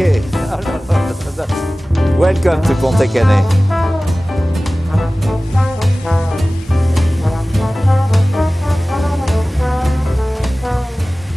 Welcome to Pontet Canet.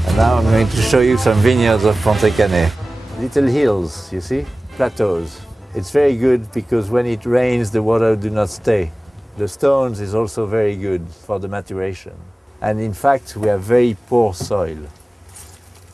And now I'm going to show you some vineyards of Pontet Canet. Little hills, you see, plateaus. It's very good because when it rains, the water do not stay. The stones is also very good for the maturation. And in fact, we have very poor soil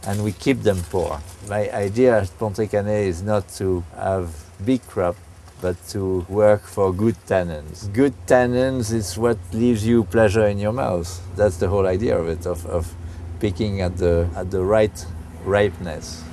and we keep them poor. My idea at Pontet Canet is not to have big crop, but to work for good tannins. Good tannins is what leaves you pleasure in your mouth. That's the whole idea of it, of, of picking at the, at the right ripeness.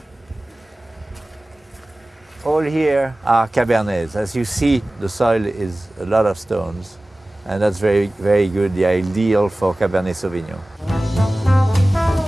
All here are Cabernets. As you see, the soil is a lot of stones, and that's very, very good, the ideal for Cabernet Sauvignon.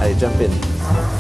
I jump in.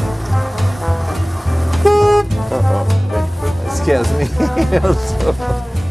Scares me.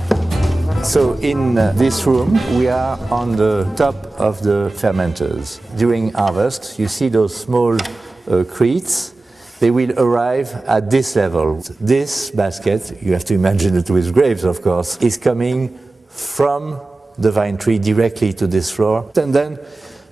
So in this room, we are on the top of the fermenters. During harvest, you see those small uh, crates. They will arrive at this level. This basket, you have to imagine it with grapes, of course, is coming from the vine tree directly to this floor. And then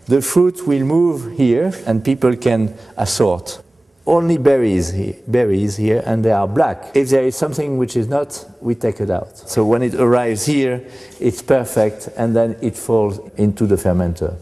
the fruit will move here and people can assort only berries here, berries here, and they are black. If there is something which is not, we take it out. So when it arrives here, it's perfect, and then it falls into the fermenter.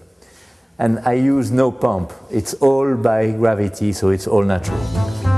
And I use no pump. It's all by gravity, so it's all natural.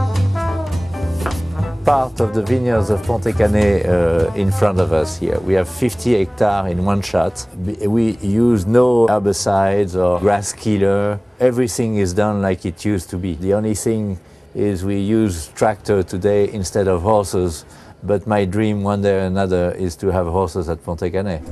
Part of the vineyards of Pontet Canet uh, in front of us here. We have 50 hectares in one shot. We use no herbicides or grass killer. Everything is done like it used to be. The only thing is we use tractor today instead of horses, but my dream one day or another is to have horses at Pontet Canet.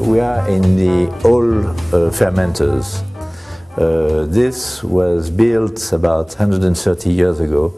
We are in the old uh, fermenters. Uh, this was built about 130 years ago.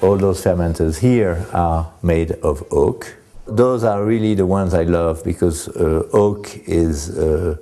All those fermenters here are made of oak. Those are really the ones I love because uh, oak is uh,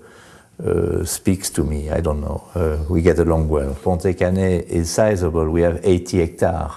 uh speaks to me. I don't know. Uh, we get along well. Pontet Canet is sizable. We have 80 hectares,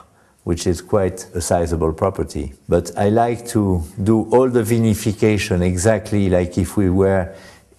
which is quite a sizable property. But I like to do all the vinification exactly like if we were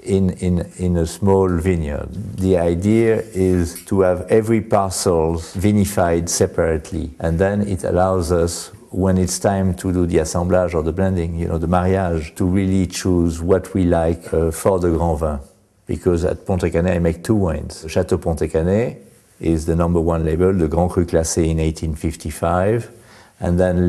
in, in, in a small vineyard. The idea is to have every parcel vinified separately, and then it allows us, when it's time to do the assemblage or the blending, you know, the mariage, to really choose what we like uh, for the Grand Vin. Because at Pontet Canet, I make two wines. Chateau Pontet Canet is the number one label, the Grand Cru Classé in 1855 and then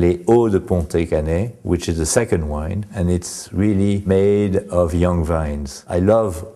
Les Hauts de Pontet Canet, which is the second wine, and it's really made of young vines. I love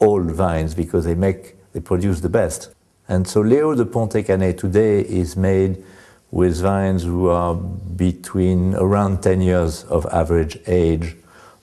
old vines because they make they produce the best. And so Les Hauts de Pontet Canet today is made with vines who are between around 10 years of average age,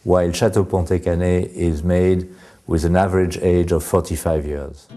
while Chateau Pontet Canet is made with an average age of 45 years.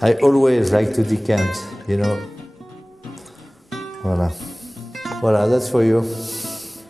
I always like to decant, you know. Voila. Voila, that's for you.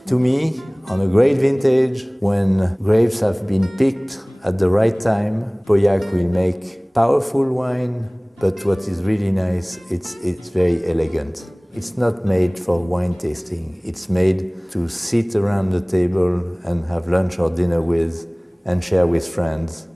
To me, on a great vintage, when grapes have been picked at the right time, Pauillac will make powerful wine, but what is really nice, it's, it's very elegant. It's not made for wine tasting. It's made to sit around the table and have lunch or dinner with and share with friends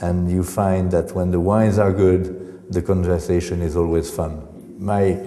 and you find that when the wines are good, the conversation is always fun. My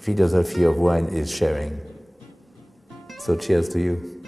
philosophy of wine is sharing. So cheers to you.